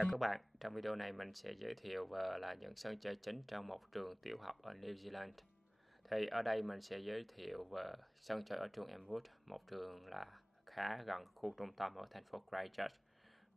Chào các bạn, trong video này mình sẽ giới thiệu về là những sân chơi chính trong một trường tiểu học ở New Zealand. Thì ở đây mình sẽ giới thiệu về sân chơi ở trường Elmwood, một trường là khá gần khu trung tâm ở thành phố Christchurch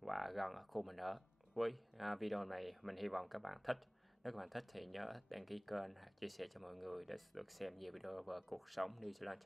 và gần ở khu mình ở. Với à, video này mình hy vọng các bạn thích. Nếu các bạn thích thì nhớ đăng ký kênh, chia sẻ cho mọi người để được xem nhiều video về cuộc sống New Zealand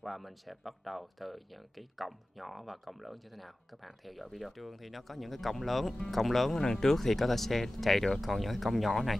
và mình sẽ bắt đầu từ những cái cổng nhỏ và cổng lớn như thế nào. Các bạn theo dõi video. Trường thì nó có những cái cổng lớn. Cổng lớn đằng trước thì có thể xe chạy được. Còn những cái cổng nhỏ này,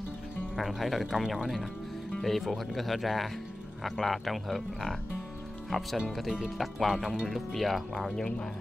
bạn thấy là cái cổng nhỏ này nè. Thì phụ huynh có thể ra, hoặc là trong hợp là học sinh có thể đi tắt vào trong lúc giờ, vào nhưng mà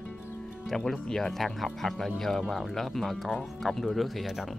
trong cái lúc giờ than học, hoặc là giờ vào lớp mà có cổng đưa rước thì đằng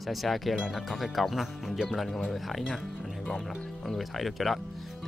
xa xa kia là nó có cái cổng đó. Mình zoom lên cho mọi người thấy nha. Mình hy vọng là mọi người thấy được chỗ đó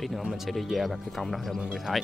tí nữa mình sẽ đi về bằng cái cổng đó để mọi người thấy.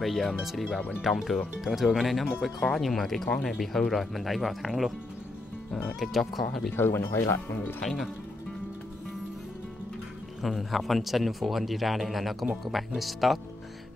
Bây giờ mình sẽ đi vào bên trong trường. Thường thường ở đây nó một cái khó nhưng mà cái khó này bị hư rồi mình đẩy vào thẳng luôn. À, cái chốt khó bị hư mình quay lại mọi người thấy nè. Ừ, học sinh sinh phụ huynh đi ra đây là nó có một cái bảng stop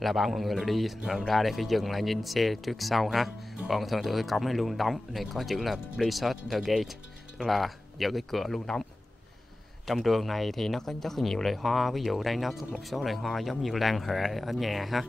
là bảo mọi người là đi ờ, ra đây phải dừng lại nhìn xe trước sau ha. Còn thường thường cái cổng này luôn đóng này có chữ là please shut the gate tức là giữ cái cửa luôn đóng trong trường này thì nó có rất là nhiều loài hoa. Ví dụ đây nó có một số loài hoa giống như lan huệ ở nhà ha.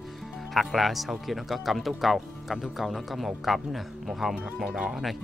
Hoặc là sau kia nó có cẩm tú cầu. Cẩm tú cầu nó có màu cẩm nè màu hồng hoặc màu đỏ đây.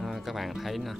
À, các bạn thấy nè.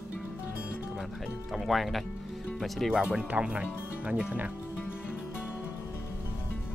Ừ, các bạn thấy tổng quan ở đây. Mình sẽ đi vào bên trong này. Nó như thế nào?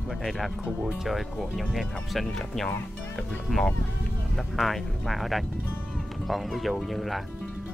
Bên đây là khu vui chơi của những em học sinh lớp nhỏ từ lớp 1 lớp 2 lớp 3 ở đây. Còn ví dụ như là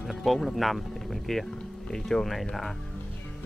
lớp 4 lớp 5 thì bên kia. Thì trường này là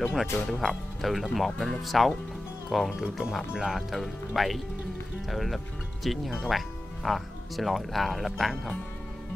đúng là trường tiểu học từ lớp 1 đến lớp 6 còn trường trung học là từ 7 từ lớp 9 nha các bạn. À, xin lỗi là lớp 8 thôi.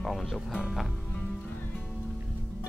Còn đúng hơn đó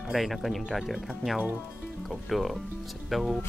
ở đây nó có những trò chơi khác nhau cầu trượt xích đu.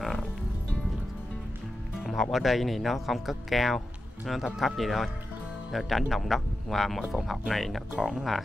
À. phòng học ở đây thì nó không cất cao nó thấp thấp gì thôi. Để tránh động đất và mỗi phòng học này nó khoảng là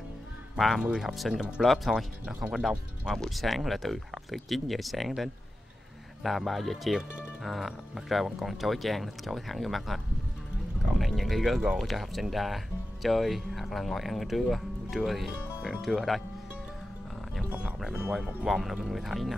30 học sinh trong một lớp thôi nó không có đông. Và buổi sáng là từ từ 9 giờ sáng đến là 3 giờ chiều. À, mặt trời vẫn còn chói chang chói thẳng vô mặt thôi. Còn lại những cái ghế gỗ cho học sinh ra chơi hoặc là ngồi ăn trưa buổi trưa thì ăn trưa ở đây. À, những phòng học này mình quay một vòng nữa mình mới thấy nè.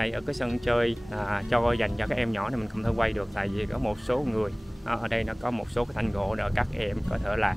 Này ở cái sân chơi à, cho dành cho các em nhỏ thì mình không thể quay được tại vì có một số người à, ở đây nó có một số cái thanh gỗ để các em có thể là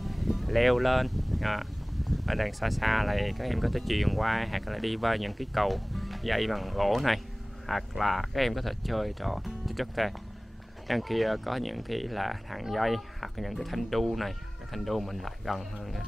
leo lên à, ở đằng xa xa này các em có thể truyền qua hoặc là đi qua những cái cầu dây bằng gỗ này hoặc là các em có thể chơi trò chất tê đằng kia có những cái là thằng dây hoặc những cái thanh đu này cái thanh đu mình lại gần hơn nè.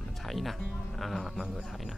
Mình thấy nè à, mọi người thấy nè.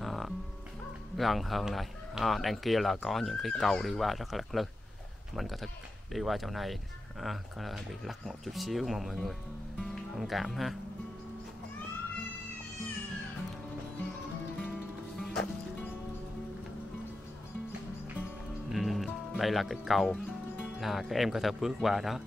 À, gần hơn này à, đằng kia là có những cái cầu đi qua rất là lắc lư. Mình có thể đi qua chỗ này. À, có là bị lắc một chút xíu mà mọi người thông cảm ha. Uhm, đây là cái cầu là các em có thể bước qua đó.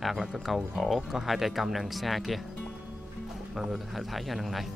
Hoặc là cái cầu gỗ có hai tay cầm đằng xa kia. Mọi người có thể thấy ở đằng này.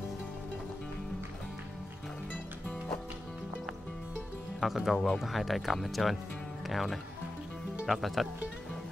Nó có cầu gỗ có hai tay cầm ở trên cao này rất là thích.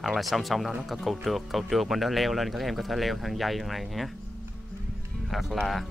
Hoặc là song song đó nó có cầu trượt. Cầu trượt mình đã leo lên các em có thể leo thang dây này nhé. Hoặc là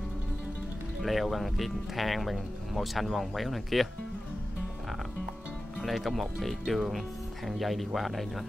leo bằng cái thang bằng màu xanh vòng véo này kia. À, ở đây có một cái đường thang dây đi qua đây nữa.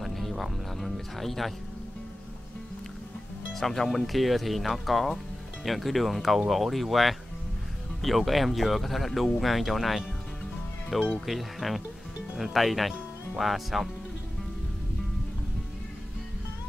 Mình hy vọng là mọi người thấy đây. Song song bên kia thì nó có những cái đường cầu gỗ đi qua ví dụ các em vừa có thể là đu ngang chỗ này đu cái hàng tay này qua xong.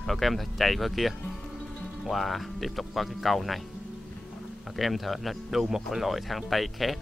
Rồi các em thể chạy qua kia và tiếp tục qua cái cầu này. Và các em thở là đu một cái loại thang tay khác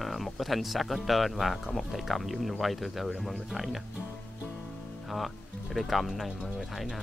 à, một cái thanh sắt ở trên và có một tay cầm dưới mình quay từ từ để mọi người thấy nè. Đó, cái tay cầm này mọi người thấy nè.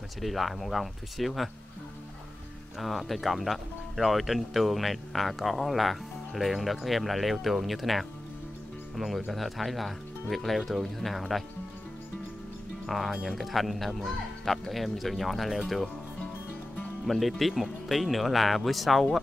Mình sẽ đi lại một vòng chút xíu ha à, tay cầm đó. Rồi trên tường này à, có là luyện để các em là leo tường như thế nào? Mọi người có thể thấy là việc leo tường như thế nào đây? À, những cái thanh để mình tập các em từ nhỏ đã leo tường. Mình đi tiếp một tí nữa là với sau á.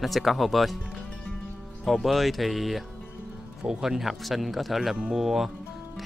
Nó sẽ có hồ bơi. Hồ bơi thì phụ huynh học sinh có thể là mua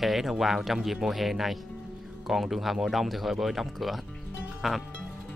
thẻ đầu vào trong dịp mùa hè này. Còn trường hợp mùa đông thì hồ bơi đóng cửa. À,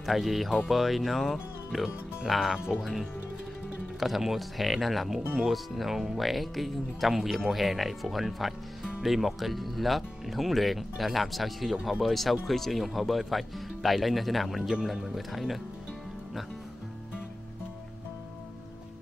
tại vì hồ bơi nó được là phụ huynh có thể mua thẻ nên là muốn mua vé cái trong dịp mùa hè này phụ huynh phải đi một cái lớp huấn luyện để làm sao sử dụng hồ bơi. Sau khi sử dụng hồ bơi phải đầy lên như thế nào mình zoom lên mọi người thấy nữa. Nè.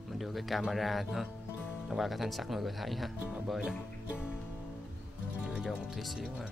Mình đưa cái camera nó nó qua cái thanh sắt mọi người thấy ha hồ bơi đây đưa vô một tí xíu ha.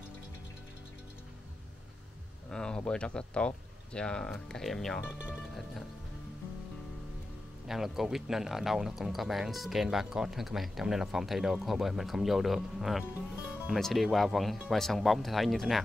À, hồ bơi rất là tốt cho các em nhỏ. Đang là covid nên ở đâu nó cũng có bán scan barcode ha các bạn. Trong đây là phòng thay đồ của hồ bơi mình không vô được ha. mình sẽ đi qua vẫn qua sân bóng thì thấy như thế nào.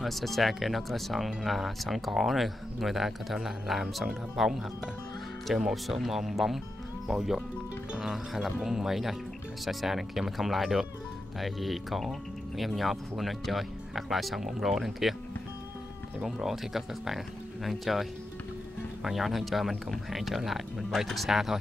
Ở xa xa kia nó có sân là sân cỏ này người ta có thể là làm sân đá bóng hoặc là chơi một số môn bóng bầu dục à, hay là bóng mỹ đây. Xa xa đằng kia mình không lại được tại vì có những em nhỏ phụ nữ chơi hoặc là sân bóng rổ đằng kia thì bóng rổ thì có các bạn đang chơi. Bạn nhỏ đang chơi mình cũng hạn trở lại mình bay từ xa thôi.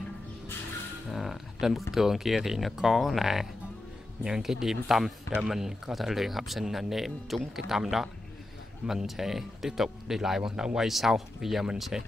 À, trên bức tường kia thì nó có là những cái điểm tâm để mình có thể luyện học sinh là ném trúng cái tâm đó. Mình sẽ tiếp tục đi lại bằng đã quay sau. Bây giờ mình sẽ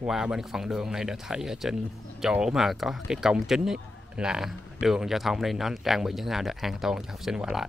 qua bên phần đường này để thấy ở trên chỗ mà có cái cổng chính ấy là đường giao thông đây nó trang bị như thế nào để an toàn cho học sinh qua lại.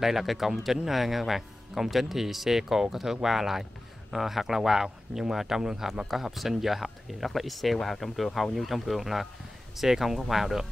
Đây là cái cổng chính à, nha các bạn cổng chính thì xe cộ có thể qua lại uh, hoặc là vào. Nhưng mà trong trường hợp mà có học sinh giờ học thì rất là ít xe vào trong trường. Hầu như trong trường là xe không có vào được.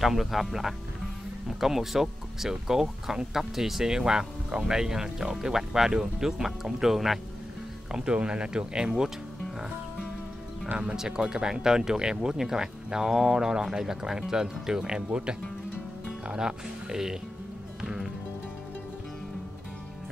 Trong trường hợp là có một số sự cố khẩn cấp thì xe mới vào. Còn đây là chỗ cái vạch qua đường trước mặt cổng trường này. Cổng trường này là trường Emwood à, à, mình sẽ coi các bạn tên trường Emwood nha các bạn. Đó đó đó. Đây là các bạn tên trường Emwood đây. Đó đó. Thì um,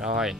rồi.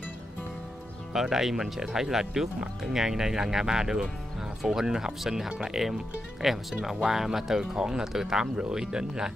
Ở đây mình sẽ thấy là trước mặt cái ngang này là ngã ba đường. À, phụ huynh học sinh hoặc là em các em học sinh mà qua mà từ khoảng là từ 8 rưỡi đến là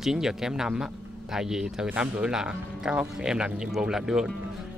9 giờ kém 5 á. Tại vì từ 8 rưỡi là các em làm nhiệm vụ là đưa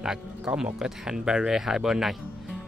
là có một cái thanh barrier hai bên này.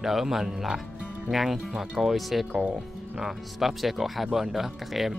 Đỡ mình là ngăn và coi xe cộ à, stop xe cộ hai bên đỡ các em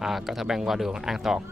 à, có thể băng qua đường an toàn.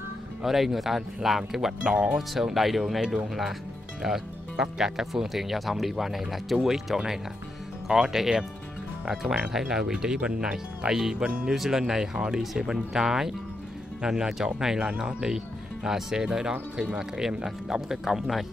Ở đây người ta làm cái vạch đỏ sơn đầy đường này đường là đỡ tất cả các phương tiện giao thông đi qua này là chú ý. Chỗ này là có trẻ em. Và các bạn thấy là vị trí bên này tại vì bên New Zealand này họ đi xe bên trái nên là chỗ này là nó đi là xe tới đó khi mà các em đã đóng cái cổng này.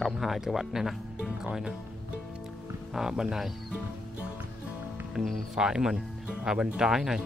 Cổng hai cái vạch này nè mình coi nè. À, bên này bên phải mình và bên trái này.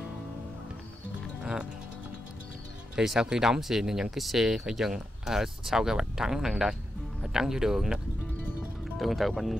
À, thì sau khi đóng thì những cái xe phải dừng ở sau cái vạch trắng này đây vạch trắng dưới đường đó. Tương tự bên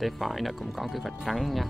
tay phải nó cũng có cái vạch trắng nha.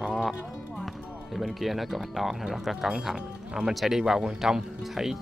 Đó. Thì bên kia nó có vạch đỏ là rất là cẩn thận. À, mình sẽ đi vào bên trong thấy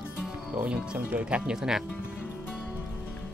chỗ những sân chơi khác như thế nào.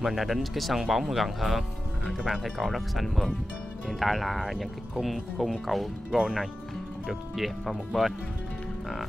Mình đã đến cái sân bóng gần hơn. À, các bạn thấy cỏ rất xanh mượt. Hiện tại là những cái cung cung cầu gôn này được dẹp vào một bên. À,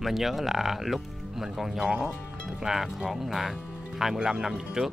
mình nhớ là lúc mình còn nhỏ tức là khoảng là 25 năm trước.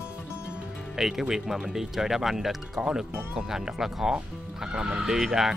Thì cái việc mà mình đi chơi đá banh để có được một khung thành rất là khó. Hoặc là mình đi ra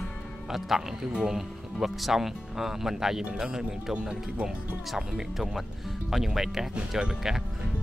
ở tận cái vùng vực sông à, mình tại vì mình lớn lên miền Trung nên cái vùng vực sông ở miền Trung mình có những bãi cát mình chơi bãi cát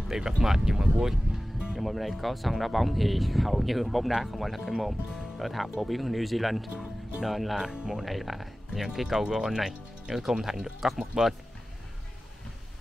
thì rất mệt nhưng mà vui. Nhưng mà bên đây có sân đá bóng thì hầu như bóng đá không phải là cái môn ở thảo phổ biến ở New Zealand. Nên là mùa này là những cái cầu gôn này những cái khung thành được cắt một bên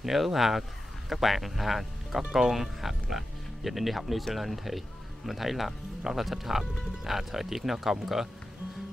nếu mà các bạn là có con hoặc là dự định đi học New Zealand thì mình thấy là rất là thích hợp. Là thời tiết nó không có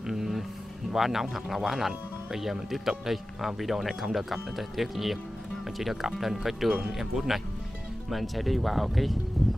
um, quá nóng hoặc là quá lạnh. Bây giờ mình tiếp tục đi. À, video này không đề cập đến thời tiết nhiều. Mình chỉ đề cập đến cái trường em phút này. Mình sẽ đi vào cái,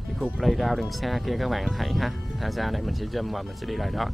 cái khu playground đằng xa kia các bạn thấy ha. Ra ra đây mình sẽ zoom và mình sẽ đi lại đó.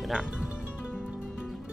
Thế nào?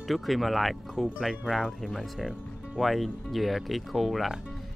Trước khi mà lại khu playground thì mình sẽ quay về cái khu là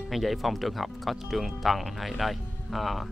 ăn dãy phòng trường học có trường tầng này đây. À,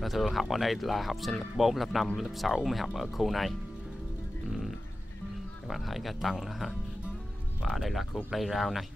và thường học ở đây là học sinh lớp 4, lớp 5, lớp 6 mới học ở khu này. Uhm, các bạn thấy cái tầng đó ha. Và đây là khu playground này.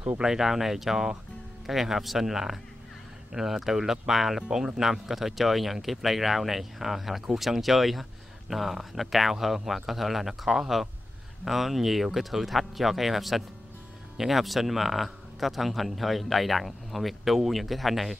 Khu playground này cho các em học sinh là từ lớp 3, lớp 4, lớp 5 có thể chơi những cái playground này à, là khu sân chơi nó, nó cao hơn và có thể là nó khó hơn. Nó nhiều cái thử thách cho các em học sinh những cái học sinh mà có thân hình hơi đầy đặn hoặc việc đu những cái thanh này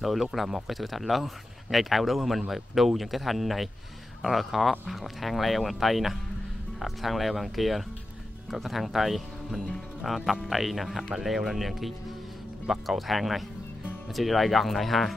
đôi lúc là một cái thử thách lớn. Ngay cả đối với mình việc đu những cái thanh này rất là khó. Hoặc là thang leo bằng tay nè hoặc thang leo bằng kia. Có cái thang tay mình đó, tập tay nè hoặc là leo lên những cái bậc cầu thang này. Mình sẽ đi lại gần này ha.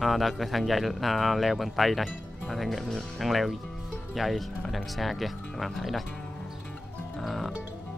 À, đó cái thang dây à, leo bằng tay đây. À, thang, đang leo dây ở đằng xa kia các bạn thấy đây. À,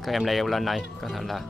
các em leo lên đây có thể là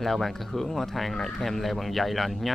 leo bằng cái hướng ở thang này các em leo bằng dây lên nhé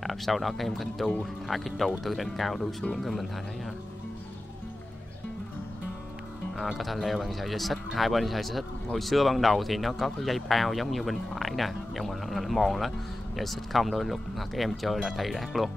à, sau đó các em cần tu thả cái trụ từ trên cao đu xuống cho mình thấy ha à, có thể leo bằng sợi dây xích. Hai bên sợi xích hồi xưa ban đầu thì nó có cái dây bao giống như bên phải nè nhưng mà nó, nó mòn lắm. Dây xích không đôi lúc mà các em chơi là tay rác luôn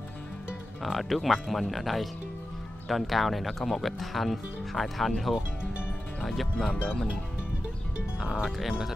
ở trước mặt mình ở đây trên cao này nó có một cái thanh hai thanh luôn à, giúp mà đỡ mình à, các em có thể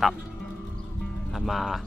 tập. À, mà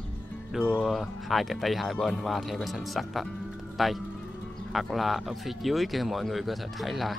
đưa hai cái tay hai bên và theo cái thanh sắc đó tay. Hoặc là ở phía dưới kia mọi người có thể thấy là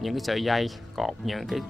những cái sợi dây cột những cái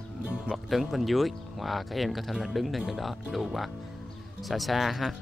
vật cứng bên dưới. Và các em có thể là đứng lên cái đó đu qua. Xa xa ha.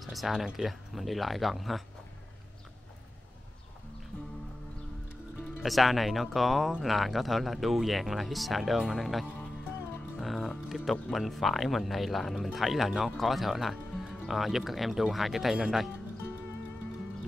Xa xa đằng kia mình đi lại gần ha. Xa xa này nó có là có thể là đu dạng là hít xà đơn ở đây? Đây. À, tiếp tục bên phải mình này là mình thấy là nó có thể là à, giúp các em đu hai cái tay lên đây.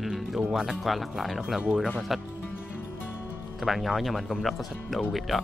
Ừ, đu qua lắc qua lắc lại rất là vui rất là thích. Các bạn nhỏ nhà mình cũng rất là thích đu việc đó.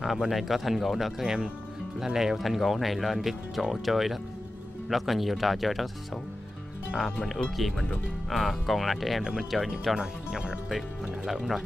À, bên này có thanh gỗ đó các em lá leo thanh gỗ này lên cái chỗ chơi đó. Rất là nhiều trò chơi rất là xấu à, mình ước gì mình được à, còn là trẻ em để mình chơi những trò này nhưng mà rất tiếc mình đã lớn rồi.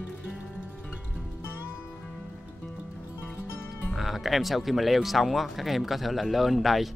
À, các em sau khi mà leo xong á các em có thể là lên đây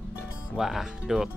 và được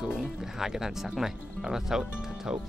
xuống hai cái thành sắt này rất là thú, thú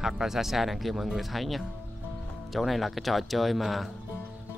hoặc là xa xa đằng kia mọi người thấy nha. Chỗ này là cái trò chơi mà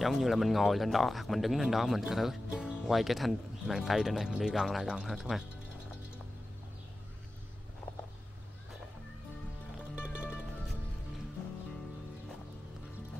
giống như là mình ngồi lên đó hoặc mình đứng lên đó mình có thể quay cái thanh bàn tay lên này mình đi gần lại gần hơn các bạn.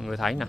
Mọi người thấy nè.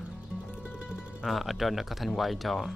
À, ở trên là có thanh quay cho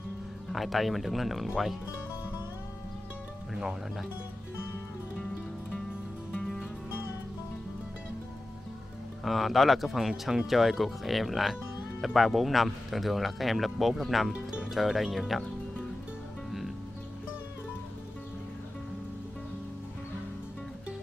hai tay mình đứng lên là mình quay. Mình ngồi lên đây. À, đó là cái phần sân chơi của các em là lớp 3, 4, 5 thường thường là các em lớp 4, lớp 5 thường chơi ở đây nhiều nhất.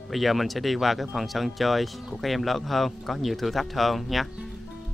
Bây giờ mình sẽ đi qua cái phần sân chơi của các em lớn hơn, có nhiều thử thách hơn nhé.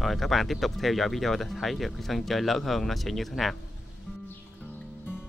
Rồi các bạn tiếp tục theo dõi video để thấy được cái sân chơi lớn hơn nó sẽ như thế nào.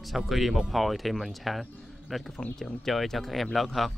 Sau khi đi một hồi thì mình sẽ đến cái phần trận chơi cho các em lớn hơn.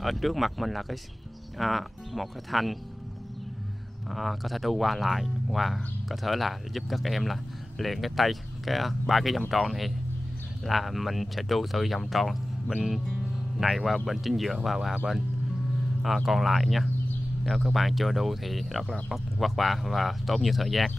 Ở trước mặt mình là cái à, một cái thanh à, có thể đu qua lại và có thể là giúp các em là luyện cái tay cái ba cái vòng tròn này. Là mình sẽ đu từ vòng tròn bên này qua bên chính giữa và, và bên à, còn lại nha nếu các bạn chưa đu thì rất là mất vất vả và tốn nhiều thời gian.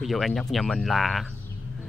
Ví dụ anh nhóc nhà mình là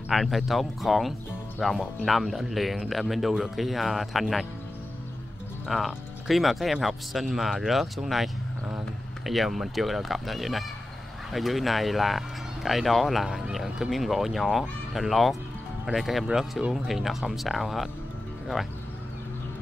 anh phải tốn khoảng gần một năm để luyện để mới đu được cái uh, thanh này. À, khi mà các em học sinh mà rớt xuống đây à, bây giờ mình chưa đầu cọc lên dưới này. Ở dưới này là cái đó là những cái miếng gỗ nhỏ lên lót. Ở đây các em rớt xuống thì nó không sao hết các bạn.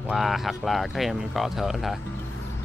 Và hoặc là các em có thể là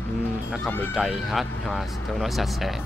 Ừ, nó không bị trầy hết hoặc tương đối sạch sẽ.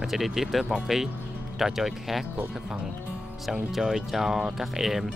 Mình sẽ đi tiếp tới một cái trò chơi khác của cái phần sân chơi cho các em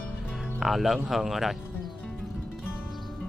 à, lớn hơn ở đây.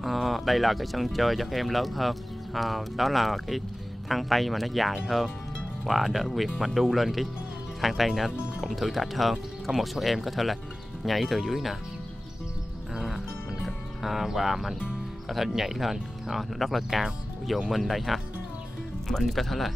À, đây là cái sân chơi cho các em lớn hơn. À, đó là cái thang tay mà nó dài hơn. Và đỡ việc mà đu lên cái thang tay nó cũng thử thách hơn. Có một số em có thể là nhảy từ dưới nè. À, mình, à, và mình có thể nhảy lên. À, nó rất là cao. Ví dụ mình đây ha. Mình có thể là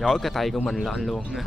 dối cái tay của mình lên luôn nha.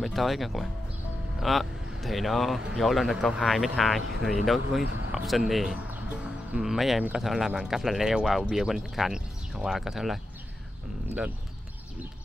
Mới tới nha các bạn. Đó thì nó dối lên là câu 2 mét 2 thì đối với học sinh thì mấy em có thể là bằng cách là leo vào bìa bên cạnh hoặc có thể là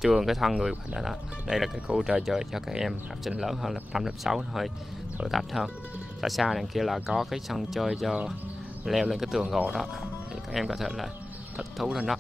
trường cái thân người đó, đó. Đây là cái khu trò chơi cho các em học sinh lớn hơn là năm lớp 6 thôi thử thách hơn. Xa xa đằng kia là có cái sân chơi cho leo lên cái tường gỗ đó. Thì các em có thể là thích thú lên đó.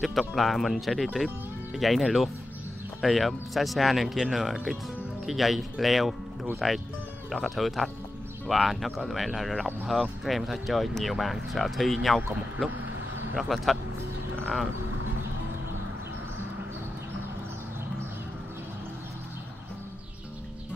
Tiếp tục là mình sẽ đi tiếp cái dãy này luôn. Thì ở xa xa này kia là cái cái dây leo đu tay đó là thử thách và nó có vẻ là rộng hơn. Các em có thể chơi, nhiều bạn sẽ thi nhau cùng một lúc. Rất là thích. À.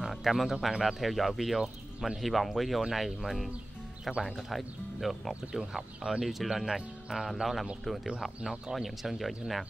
À, cảm ơn các bạn đã theo dõi video. Mình hy vọng video này mình các bạn có thấy được một cái trường học ở New Zealand này. À, đó là một trường tiểu học nó có những sân chơi như thế nào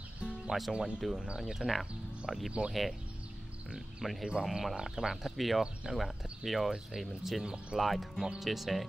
ngoài xung quanh trường nó như thế nào vào dịp mùa hè. Ừ, mình hy vọng là các bạn thích video. Nếu các bạn thích video thì mình xin một like một chia sẻ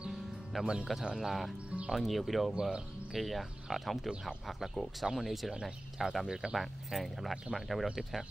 để mình có thể là có nhiều video về cái à, hệ thống trường học hoặc là cuộc sống ở New Zealand này. Chào tạm biệt các bạn. Hẹn gặp lại các bạn trong video tiếp theo.